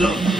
Love.